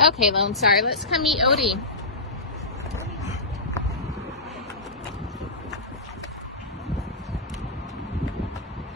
Okay, Lonestar, let's come meet Odie.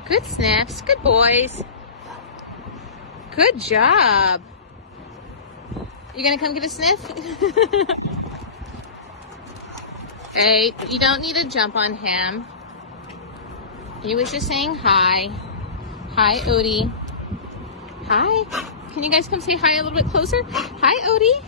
Good sniffs. Good boys. Good job. You gonna come get a sniff? hey, you don't need to jump on him. He was just saying hi. Hi, Odie. Hi. Can you guys come say hi a little bit closer? Hi, Odie.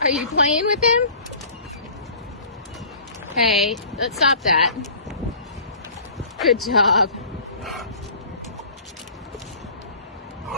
Are you playing with him? Hey, let's stop that. Good job.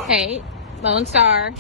Hey, Lonestar.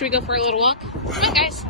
Should we go for a little walk? Come on, guys.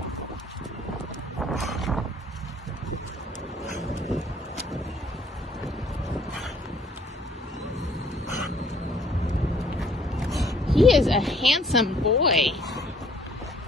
He is a handsome boy.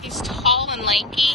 He's tall and lanky.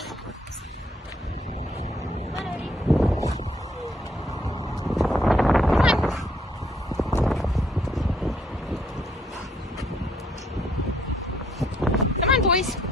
Come on. Boys.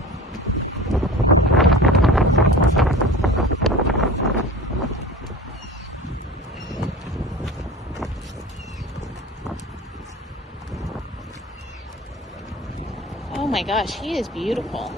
Oh my gosh, he is beautiful.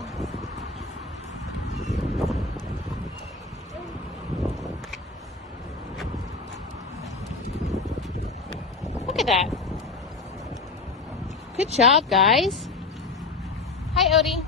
Look at that. Good job, guys. Hi, Odie.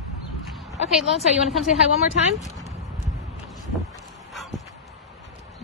Okay, Lonestar, you want to come say hi one more time?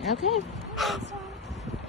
Okay.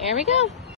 There we go.